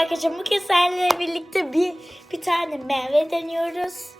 arkadaşlar bugün seninle birlikte bir bir tane meyve deniyoruz.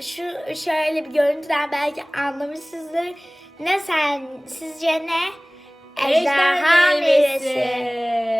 Şu şöyle bir görüntüden belki anlamışsınızdır. Ne sen sizce ne? Ejderha meyvesi.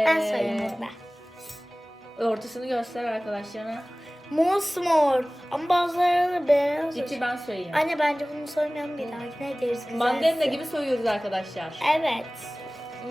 Ben söyleyeyim ben. Ortasını göster arkadaşlarına. Mosmor. Ama bazıları da beyaz. Ciddi ben söyleyeyim. Anne bence bunu sormayalım bir dahakine deriz. Mandalina gibi soyuyoruz arkadaşlar. Evet.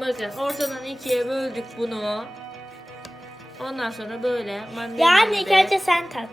Bakın ortadan ikiye böldük bunu. Ondan sonra böyle mandalina Yani ilk önce sen tat.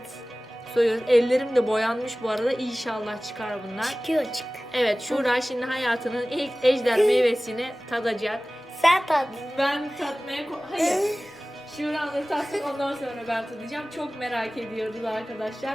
soyuyoruz. Ellerim de boyanmış bu arada. İnşallah çıkar bunlar. Çıkıyor çık. Evet Şura şimdi hayatının ilk ejder meyvesini tadacak. Sen tat. Ben tatmaya... ko- Hayır. Şura da tatsın ondan sonra ben tadacağım. Çok merak ediyoruz arkadaşlar.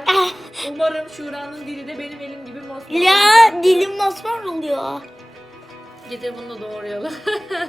Umarım Şura'nın dili de benim elim gibi mosmor. Ya dilim mosmor oluyor. Getir bunu da doğrayalım.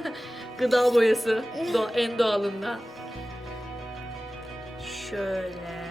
Gıda boyası. Do- en doğalından. Şöyle.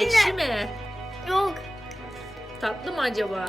Ekşi Anne. mi? Yok. Tatlı mı acaba?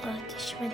Ateşime.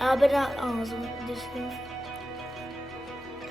Aa ben ağzımı düşürüm.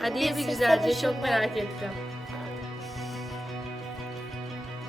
Hadi ye bir güzelce. Çok merak ettim.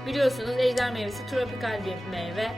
Biliyorsunuz ejder meyvesi tropikal bir meyve.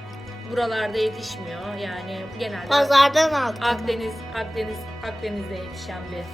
Buralarda yetişmiyor. Yani genelde Pazardan aldım. Akdeniz, Akdeniz, Akdeniz'de yetişen bir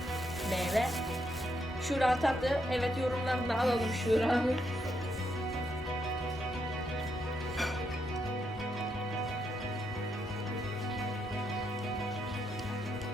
meyve. Şura tatlı. Evet yorumlarını alalım Şura'nın.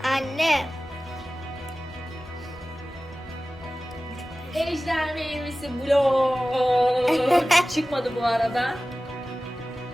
Anne. Ejder meyvesi blok. Çıkmadı bu arada.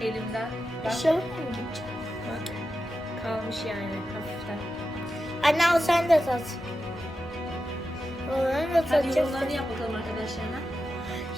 Elimden. Bak, Şöyle mi gideceğim? bak. Kalmış yani hafiften. Anne al sen de tat. Onları da Hadi yorumlarını yap bakalım arkadaşlarına.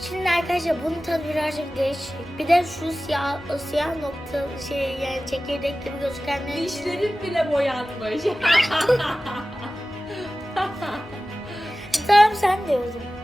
Şimdi arkadaşlar bunun tadı birazcık değişik. Bir de şu siyah, o siyah nokta şey yani çekirdek gibi gözükenler. Dişlerim bile boyanmış. Tamam sen de o zaman.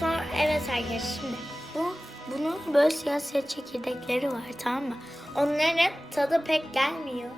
Sonra evet arkadaşlar şimdi bu bunun böyle siyah siyah çekirdekleri var tamam mı? Onların tadı pek gelmiyor.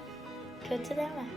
Kötü değil mi?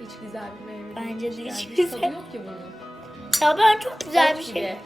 Hiç güzel bir meyve. Bence de hiç güzel. Tadı yok ki bunun. Ya ben çok güzel Ot bir şey. gibi.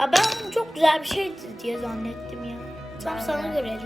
Ya ben bunu çok güzel bir şey diye zannettim ya. Tam Ben sana de. görelik.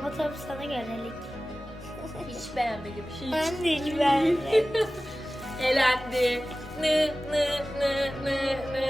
Ama tabii sana görelik. Hiç beğenmedim. Hiç. Ben de hiç beğenmedim. Elendi. Nı nı nı nı nı.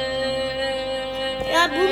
Ya bu